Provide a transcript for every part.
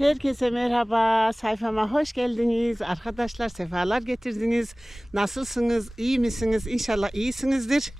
Herkese merhaba. Sayfama hoş geldiniz. Arkadaşlar sefalar getirdiniz. Nasılsınız? İyi misiniz? İnşallah iyisinizdir.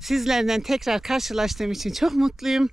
Sizlerden tekrar karşılaştığım için çok mutluyum.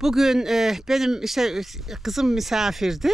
Bugün e, benim işte kızım misafirdi.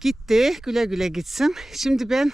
Gitti. Güle güle gitsin. Şimdi ben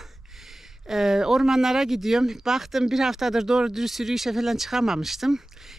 e, ormanlara gidiyorum. Baktım bir haftadır doğru dürüst yürüyüşe falan çıkamamıştım.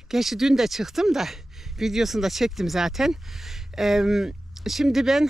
Gerçi dün de çıktım da videosunu da çektim zaten. E, şimdi ben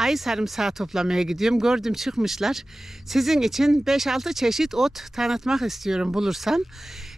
ay sarımsağı toplamaya gidiyorum. Gördüm çıkmışlar. Sizin için 5-6 çeşit ot tanıtmak istiyorum bulursam.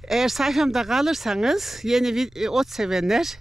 Eğer sayfamda kalırsanız yeni vi- ot sevenler,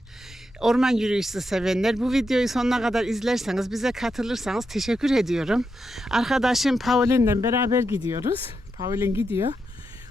orman yürüyüşü sevenler bu videoyu sonuna kadar izlerseniz bize katılırsanız teşekkür ediyorum. Arkadaşım Pauline'le beraber gidiyoruz. Pauline gidiyor.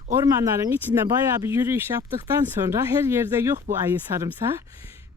Ormanların içinde bayağı bir yürüyüş yaptıktan sonra her yerde yok bu ayı sarımsağı.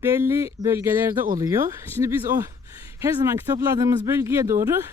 Belli bölgelerde oluyor. Şimdi biz o her zamanki topladığımız bölgeye doğru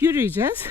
yürüyeceğiz.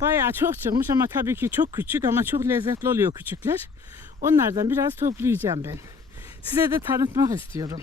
Bayağı çok çıkmış ama tabii ki çok küçük ama çok lezzetli oluyor küçükler. Onlardan biraz toplayacağım ben. Size de tanıtmak istiyorum.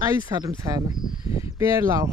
Ayı sarımsağını. Bärlauch.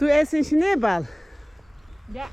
Du essen Schneeball. Ja,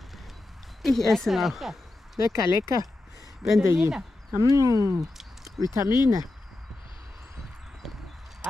Ich esse lecker, auch. lecker. Lecker, lecker. Ben de yiyeyim. Hmm,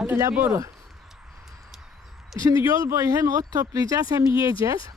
Gilaboru. bio. Şimdi yol boyu hem ot toplayacağız hem yiyeceğiz.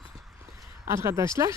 Arkadaşlar.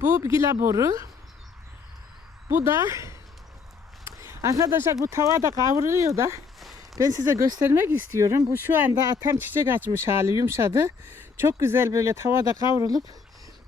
Bu gilaboru. Bu da Arkadaşlar bu tavada kavruluyor da ben size göstermek istiyorum. Bu şu anda tam çiçek açmış hali yumuşadı. Çok güzel böyle tavada kavrulup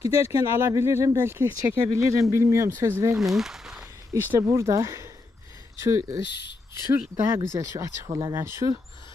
giderken alabilirim. Belki çekebilirim bilmiyorum söz vermeyin. İşte burada şu, şu daha güzel şu açık olan yani şu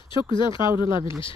çok güzel kavrulabilir.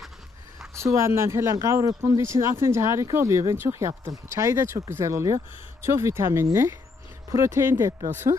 Soğanla falan kavurup bunun için atınca harika oluyor. Ben çok yaptım. Çayı da çok güzel oluyor. Çok vitaminli. Protein deposu.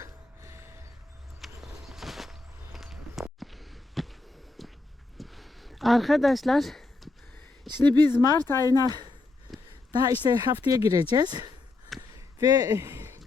Arkadaşlar şimdi biz Mart ayına daha işte haftaya gireceğiz. Ve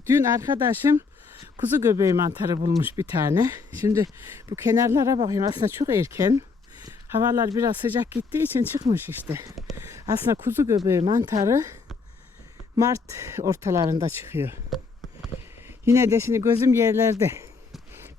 dün arkadaşım kuzu göbeği mantarı bulmuş bir tane. Şimdi bu kenarlara bakayım aslında çok erken. Havalar biraz sıcak gittiği için çıkmış işte. Aslında kuzu göbeği mantarı Mart ortalarında çıkıyor. Yine de şimdi gözüm yerlerde.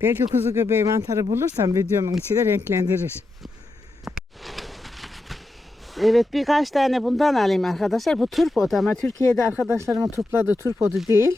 Belki kuzu göbeği mantarı bulursam videomun içi renklendirir. Evet birkaç tane bundan alayım arkadaşlar. Bu turpot ama Türkiye'de arkadaşlarımın topladığı turpodu değil.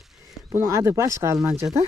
Bunun adı başka Almanca'da.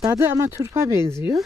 Tadı ama turpa benziyor.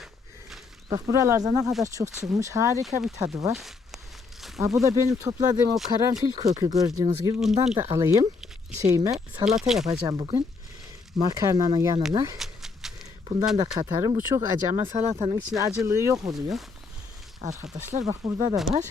Bak buralarda ne kadar çok çıkmış. Harika bir tadı var. Ha, bu da benim topladığım o karanfil kökü gördüğünüz gibi. Bundan da alayım. Şeyime salata yapacağım bugün. Makarnanın yanına. Bundan da katarım. Bu çok acı ama salatanın içinde acılığı yok oluyor. Arkadaşlar bak burada da var.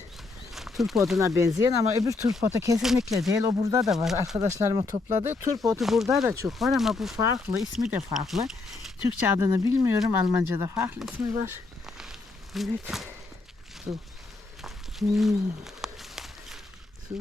Turpoduna benzeyen ama öbür turpodu kesinlikle değil. O burada da var. Arkadaşlarımın topladığı. Turpodu burada da çok var ama bu farklı. ismi de farklı. Türkçe adını bilmiyorum. Almanca'da farklı ismi var. Evet. Su. Hmm. Su.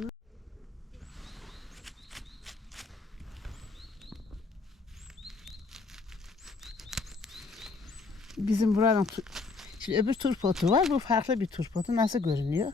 Bizim buranın Şimdi öbür turpotu var. Bu farklı bir turpotu. Nasıl görünüyor?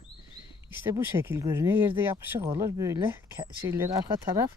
İşte bu şekil görünüyor. Yerde yapışık olur. Böyle şeyleri arka taraf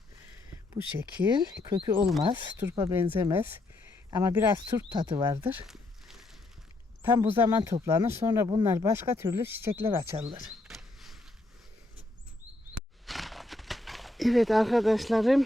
bu şekil. Kökü olmaz. Turpa benzemez. Ama biraz turp tadı vardır. Tam bu zaman toplanır. Sonra bunlar başka türlü çiçekler açarlar. Evet arkadaşlarım.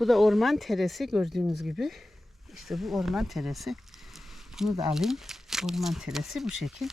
Bu da orman teresi gördüğünüz gibi. İşte bu orman teresi. Bunu da alayım. Orman teresi bu şekil.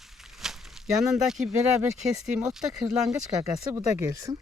Yanındaki beraber kestiğim ot da kırlangıç gagası. Bu da gelsin.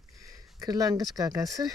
Kırlangıç gagası.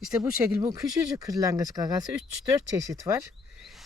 İşte bu şekil bu küçücük kırlangıç gagası. 3-4 çeşit var.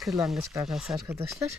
Kırlangıç gagası arkadaşlar.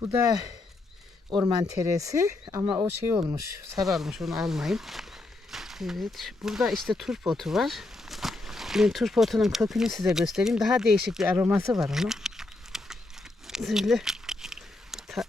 Bu da orman teresi ama o şey olmuş. Sararmış onu almayayım. Evet. Burada işte turp otu var. Ben turp otunun kökünü size göstereyim. Daha değişik bir aroması var onun. Böyle ta-.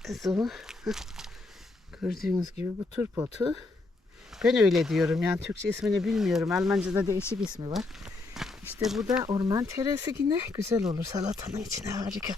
Gördüğünüz gibi bu turp otu. Ben öyle diyorum yani Türkçe ismini bilmiyorum. Almanca'da değişik ismi var. İşte bu da orman teresi yine güzel olur salatanın içine harika.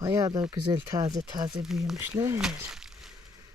Bayağı da güzel taze taze büyümüşler.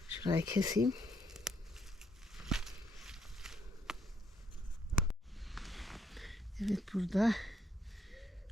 Şurayı keseyim. Evet burada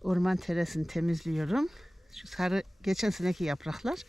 orman terasını temizliyorum. Şu sarı geçen seneki yapraklar.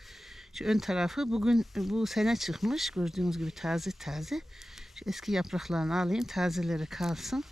Şu ön tarafı bugün bu sene çıkmış. Gördüğünüz gibi taze taze. Şu eski yapraklarını alayım. Tazeleri kalsın.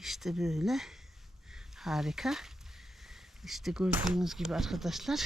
İşte böyle. Harika. İşte gördüğünüz gibi arkadaşlar.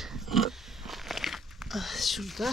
Ah, Şurada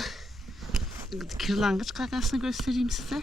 kırlangıç gagasını göstereyim size.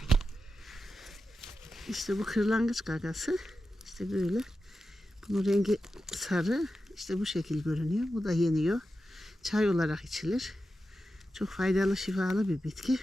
İşte bu kırlangıç gagası. İşte böyle. Bunun rengi sarı. İşte bu şekil görünüyor. Bu da yeniyor. Çay olarak içilir. Çok faydalı, şifalı bir bitki.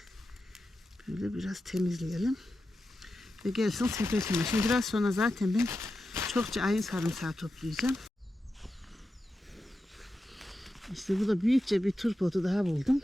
Böyle biraz temizleyelim. Ve gelsin sepetime. Şimdi biraz sonra zaten ben çokça ayın sarımsağı toplayacağım. İşte bu da büyükçe bir turpotu daha buldum.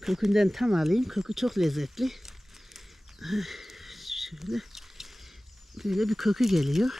Kökünden tam alayım. Kökü çok lezzetli. Şöyle böyle bir kökü geliyor.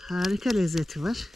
Harika lezzeti var.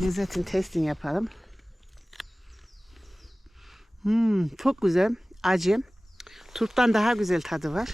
Lezzetin testini yapalım. Hmm, çok güzel. Acı. Turptan daha güzel tadı var.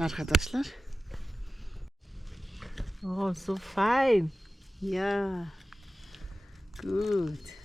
Arkadaşlar. Oh, so fine. Ja. Gut.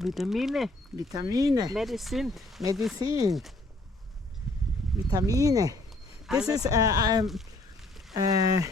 Vitamine, Vitamine. medicine. Medizin. Vitamine. This is uh, um, uh,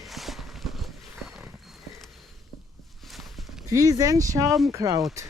Wiesenschaumkraut.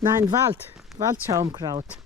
Nein, Wald. Waldschaumkraut.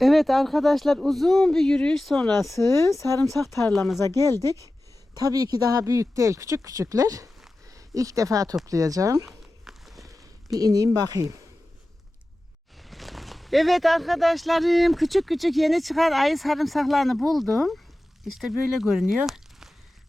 Evet arkadaşlar uzun bir yürüyüş sonrası sarımsak tarlamıza geldik. Tabii ki daha büyük değil küçük küçükler. İlk defa toplayacağım. Bir ineyim bakayım. Evet arkadaşlarım küçük küçük yeni çıkan ayı sarımsaklarını buldum. İşte böyle görünüyor.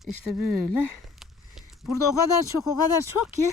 İşte böyle. Burada o kadar çok o kadar çok ki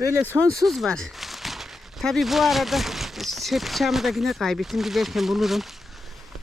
böyle sonsuz var. Tabii bu arada şey bıçağımı da yine kaybettim. Giderken bulurum.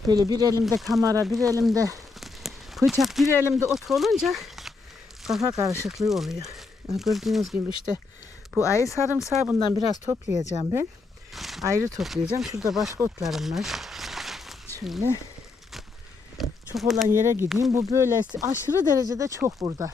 Böyle bir elimde kamera, bir elimde bıçak, bir elimde ot olunca kafa karışıklığı oluyor. Gördüğünüz gibi işte bu ayı sarımsağı bundan biraz toplayacağım ben. Ayrı toplayacağım. Şurada başka otlarım var. Şöyle çok olan yere gideyim. Bu böyle aşırı derecede çok burada.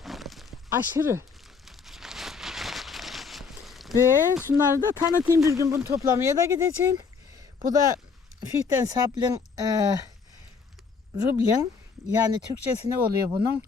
Aşırı. Ve şunları da tanıtayım bir gün bunu toplamaya da gideceğim. Bu da Fichten Saplin e, Rublin. Yani Türkçesi ne oluyor bunun?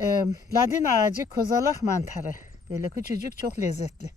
E, Ladin ağacı kozalak mantarı. Böyle küçücük çok lezzetli.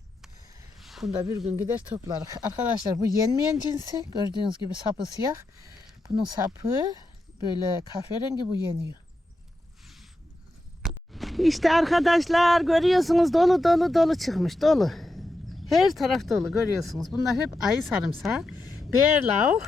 Bunu da bir gün gider toplarız. Arkadaşlar bu yenmeyen cinsi. Gördüğünüz gibi sapı siyah. Bunun sapı böyle kahverengi bu yeniyor. İşte arkadaşlar görüyorsunuz dolu dolu dolu çıkmış dolu. Her taraf dolu görüyorsunuz. Bunlar hep ayı sarımsağı. Bärlauch.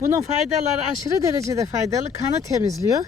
Bunun faydaları aşırı derecede faydalı. Kanı temizliyor.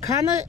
Kanı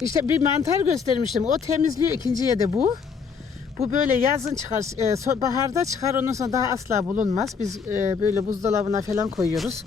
işte bir mantar göstermiştim. O temizliyor. İkinciye de bu. Bu böyle yazın çıkar, e, baharda çıkar ondan sonra daha asla bulunmaz. Biz e, böyle buzdolabına falan koyuyoruz.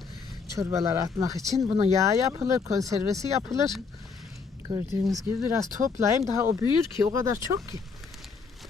Çorbalara atmak için. Bunun yağı yapılır, konservesi yapılır. Gördüğünüz gibi biraz toplayayım. Daha o büyür ki o kadar çok ki.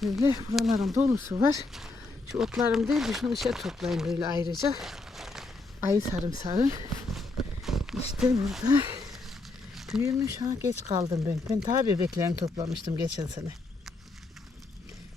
Böyle buraların dolusu var. Şu otlarım değil de şunu şey toplayayım böyle ayrıca. Ayı sarımsağı. İşte burada büyümüş ha geç kaldım ben. Ben tabi bebeklerini toplamıştım geçen sene.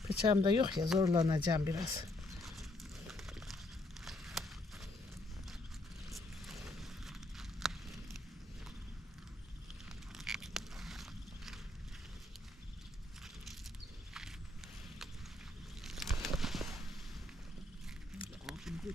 Bıçağım da yok ya zorlanacağım biraz.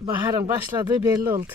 Baharın başladığı belli oldu.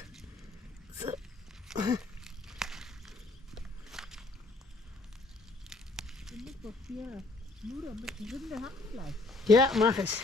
Nur ein bisschen Rinde Hackfleisch. Ja, mach es.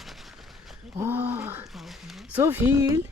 Oh, so viel.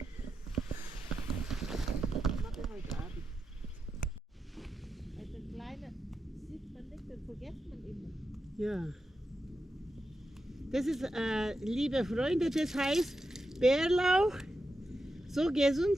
Mache heute Abend. Also kleine sieht man nicht, dann vergisst man immer. Ja. Das ist, äh, liebe Freunde, das heißt Bärlauch. So gesund.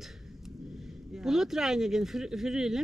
Ja. Bulut reinigen, fırıyla.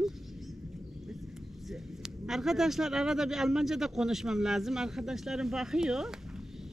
Arkadaşlar arada bir Almanca da konuşmam lazım. Arkadaşlarım bakıyor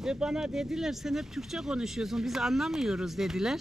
ve bana dediler sen hep Türkçe konuşuyorsun biz anlamıyoruz dediler.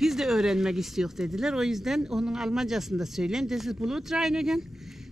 Biz de öğrenmek istiyoruz dediler. O yüzden onun Almancasını da söyleyeyim. Das ist Blutreinigen.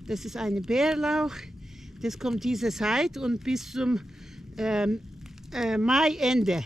Das ist eine Bärlauch. Das kommt diese Zeit und bis zum ähm, äh, Mai Ende.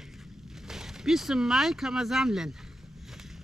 Bis zum Mai kann man sammeln.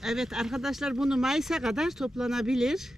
Evet arkadaşlar bunu Mayıs'a kadar toplanabilir.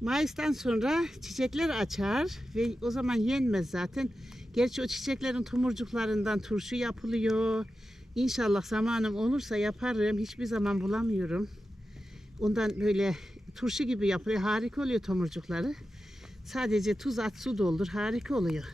Mayıs'tan sonra çiçekler açar ve o zaman yenmez zaten. Gerçi o çiçeklerin tomurcuklarından turşu yapılıyor. İnşallah zamanım olursa yaparım. Hiçbir zaman bulamıyorum. Ondan böyle turşu gibi yapılıyor. Harika oluyor tomurcukları. Sadece tuz at su doldur. Harika oluyor.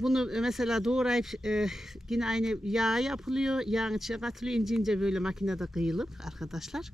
Bunu mesela doğrayıp e, yine aynı yağ yapılıyor. Yağın içine katılıyor. ince ince böyle makinede kıyılıp arkadaşlar.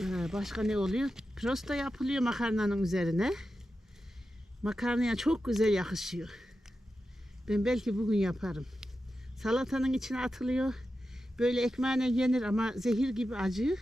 Ee, başka ne oluyor? Prosta yapılıyor makarnanın üzerine. Makarnaya çok güzel yakışıyor. Ben belki bugün yaparım. Salatanın içine atılıyor. Böyle ekmeğine yenir ama zehir gibi acı.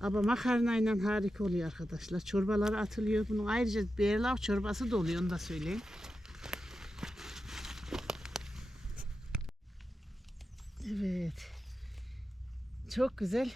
Ama makarnayla harika oluyor arkadaşlar. Çorbalara atılıyor. Bunun ayrıca berlav çorbası da oluyor onu da söyleyeyim. Evet. Çok güzel.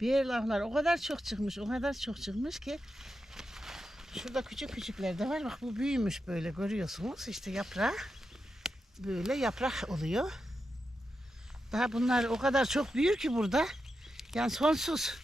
Berlavlar o kadar çok çıkmış, o kadar çok çıkmış ki şurada küçük küçükler de var. Bak bu büyümüş böyle görüyorsunuz. İşte yaprağı böyle yaprak oluyor. Daha bunlar o kadar çok büyür ki burada. Yani sonsuz.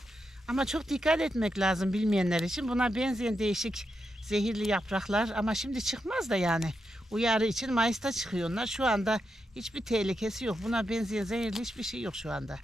Ama çok dikkat etmek lazım bilmeyenler için. Buna benzeyen değişik zehirli yapraklar ama şimdi çıkmaz da yani. Uyarı için Mayıs'ta çıkıyorlar. Şu anda hiçbir tehlikesi yok. Buna benzeyen zehirli hiçbir şey yok şu anda.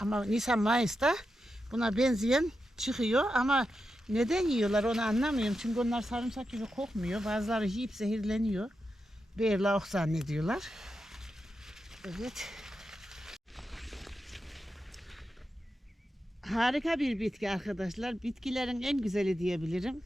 Ama Nisan Mayıs'ta buna benzeyen çıkıyor ama neden yiyorlar onu anlamıyorum. Çünkü onlar sarımsak gibi kokmuyor. Bazıları yiyip zehirleniyor. Berlauch zannediyorlar. Evet. Harika bir bitki arkadaşlar. Bitkilerin en güzeli diyebilirim.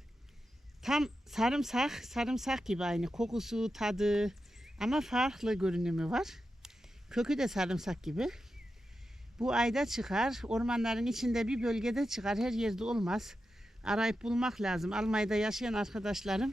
Tam sarımsak, sarımsak gibi aynı kokusu, tadı ama farklı görünümü var. Kökü de sarımsak gibi. Bu ayda çıkar. Ormanların içinde bir bölgede çıkar. Her yerde olmaz. Arayıp bulmak lazım. Almanya'da yaşayan arkadaşlarım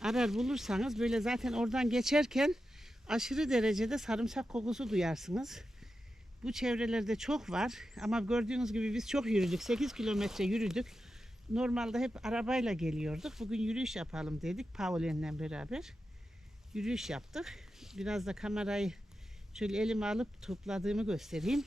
arar bulursanız böyle zaten oradan geçerken aşırı derecede sarımsak kokusu duyarsınız. Bu çevrelerde çok var ama gördüğünüz gibi biz çok yürüdük. 8 kilometre yürüdük. Normalde hep arabayla geliyorduk. Bugün yürüyüş yapalım dedik Pauline'le beraber. Yürüyüş yaptık. Biraz da kamerayı şöyle elime alıp topladığımı göstereyim.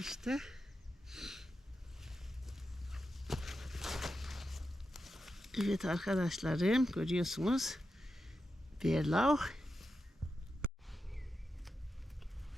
İşte Evet arkadaşlarım görüyorsunuz. Bärlauch.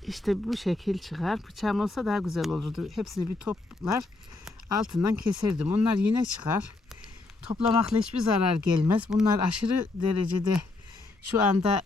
İşte bu şekil çıkar. Bıçağım olsa daha güzel olurdu. Hepsini bir toplar. Altından keserdim. Onlar yine çıkar. Toplamakla hiçbir zarar gelmez. Bunlar aşırı derecede şu anda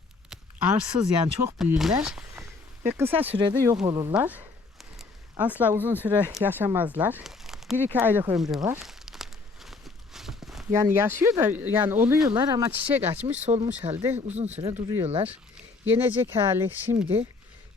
arsız yani çok büyürler. Ve kısa sürede yok olurlar. Asla uzun süre yaşamazlar. Bir iki aylık ömrü var. Yani yaşıyor da yani oluyorlar ama çiçek açmış solmuş halde uzun süre duruyorlar. Yenecek hali şimdi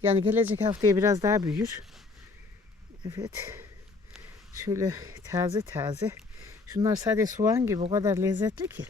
yani gelecek haftaya biraz daha büyür. Evet. Şöyle taze taze. Şunlar sadece soğan gibi o kadar lezzetli ki.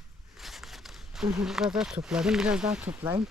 Bu kadar topladım. Biraz daha toplayayım.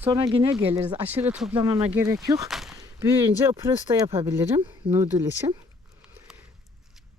Sonra yine geliriz. Aşırı toplamama gerek yok. Büyüyünce prosta yapabilirim. Noodle için.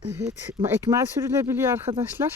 Evet. Ekmeğe sürülebiliyor arkadaşlar.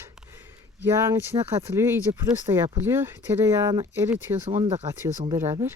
Yağın içine katılıyor. iyice prosta yapılıyor. Tereyağını eritiyorsun. Onu da katıyorsun beraber.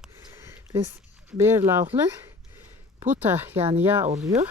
Ve berlauchlı buta yani yağ oluyor.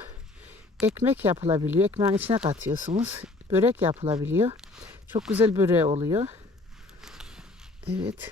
Ekmek yapılabiliyor. Ekmeğin içine katıyorsunuz. Börek yapılabiliyor. Çok güzel böreği oluyor. Evet.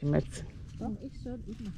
Schmerzen. Doch, ich soll immer.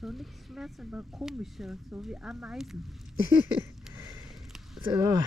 so nichts Schmerzen, aber komische, so wie Ameisen. So.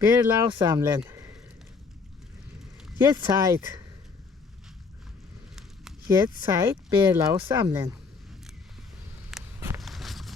Bärlauch sammeln. Jetzt Zeit. Jetzt Zeit Bärlauch sammeln.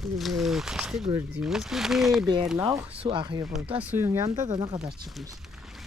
Evet işte gördüğünüz gibi bärlauch su akıyor burada. Suyun yanında da ne kadar çıkmış.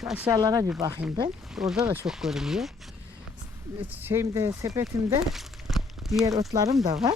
Şu aşağılara bir bakayım ben. Orada da çok görünüyor. Şeyimde sepetimde diğer otlarım da var.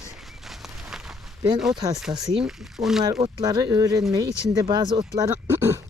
Ben ot hastasıyım. Onlar otları öğrenmeyi içinde bazı otların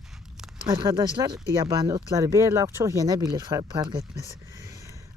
arkadaşlar yabani otları beyerlak çok yenebilir fa- fark etmez.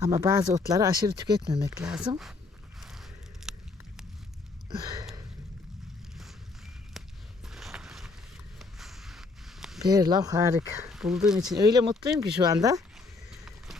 Ama bazı otları aşırı tüketmemek lazım. Beyerlak harika. Bulduğum için öyle mutluyum ki şu anda.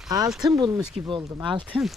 Altın bulmuş gibi oldum. Altın.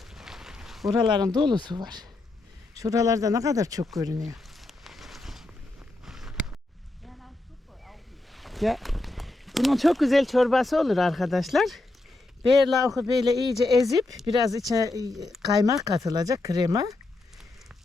Buraların dolusu var. Şuralarda ne kadar çok görünüyor. Ya bunun çok güzel çorbası olur arkadaşlar. Beyerlauhu böyle iyice ezip biraz içine kaymak katılacak krema.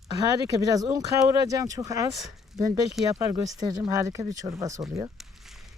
Harika biraz un kavuracağım çok az. Ben belki yapar gösteririm. Harika bir çorbası oluyor.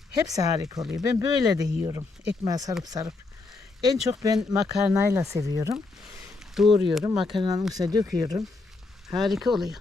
Hepsi harika oluyor. Ben böyle de yiyorum. Ekmeğe sarıp sarıp. En çok ben makarnayla seviyorum. Doğruyorum. Makarnanın üstüne döküyorum. Harika oluyor.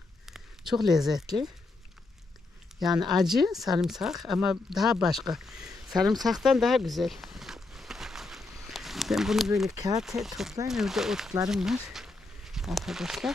Çok lezzetli. Yani acı sarımsak ama daha başka. Sarımsaktan daha güzel. Ben bunu böyle kağıt toplayayım. Orada otlarım var. Arkadaşlar.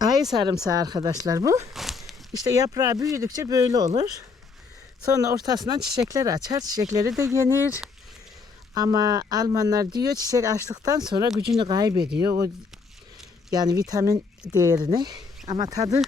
Ay sarımsağı arkadaşlar bu. İşte yaprağı büyüdükçe böyle olur. Sonra ortasından çiçekler açar. Çiçekleri de yenir. Ama Almanlar diyor çiçek açtıktan sonra gücünü kaybediyor. O yani vitamin değerini. Ama tadı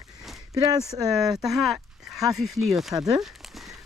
biraz e, daha hafifliyor tadı.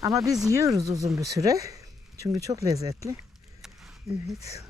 Ama biz yiyoruz uzun bir süre. Çünkü çok lezzetli. Evet.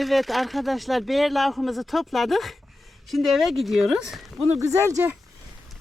Evet arkadaşlar beğer lavkımızı topladık. Şimdi eve gidiyoruz. Bunu güzelce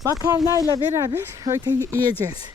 makarnayla beraber heute yiyeceğiz.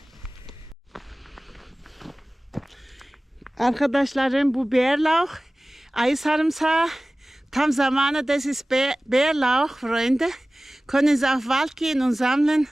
Arkadaşlarım bu Bärlauch, ay sarımsağı tam zamanı. Das ist Bärlauch, Freunde. Können Sie auf Wald gehen und sammeln.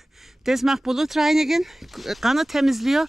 Das macht Blutreinigen, kanı temizliyor.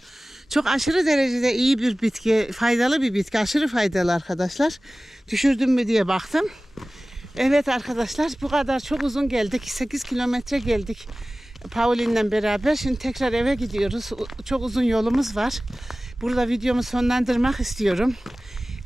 Çok aşırı derecede iyi bir bitki, faydalı bir bitki, aşırı faydalı arkadaşlar. Düşürdüm mü diye baktım. Evet arkadaşlar bu kadar çok uzun geldik. 8 kilometre geldik Pauline'le beraber. Şimdi tekrar eve gidiyoruz. Çok uzun yolumuz var. Burada videomu sonlandırmak istiyorum.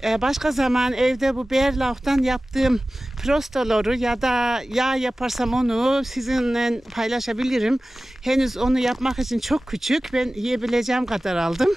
Ee, başka zaman evde bu Bärlauch'tan yaptığım prostoloru ya da yağ yaparsam onu sizinle paylaşabilirim. Henüz onu yapmak için çok küçük. Ben yiyebileceğim kadar aldım.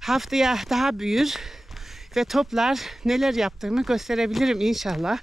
Haftaya daha büyür ve toplar neler yaptığımı gösterebilirim inşallah.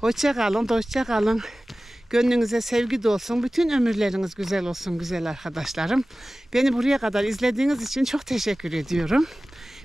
Hoşça kalın, dostça kalın. Gönlünüze sevgi dolsun. Bütün ömürleriniz güzel olsun güzel arkadaşlarım. Beni buraya kadar izlediğiniz için çok teşekkür ediyorum.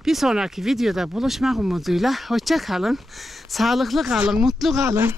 Bir sonraki videoda buluşmak umuduyla hoşça kalın. Sağlıklı kalın, mutlu kalın.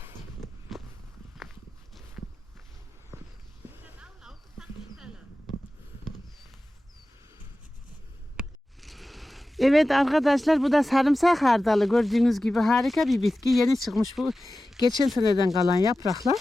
Evet arkadaşlar bu da sarımsak hardalı gördüğünüz gibi harika bir bitki. Yeni çıkmış bu geçen seneden kalan yapraklar.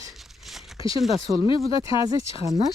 Kışın da solmuyor. Bu da taze çıkanlar.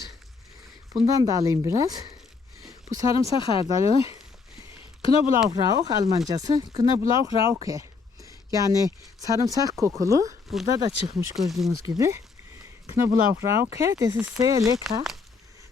Bundan da alayım biraz. Bu sarımsak hardalı. Knoblauch Rauch Almancası. Knoblauch Rauche. Yani sarımsak kokulu. Burada da çıkmış gördüğünüz gibi. Knoblauch Rauche. Das ist sehr lecker.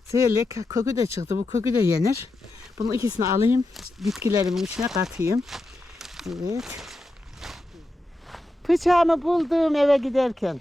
Sehr lecker. Kökü de çıktı. Bu kökü de yenir. Bunun ikisini alayım. Bitkilerimin içine katayım. Evet. Bıçağımı buldum eve giderken.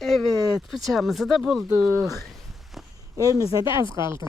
Evet bıçağımızı da bulduk. Evimize de az kaldı.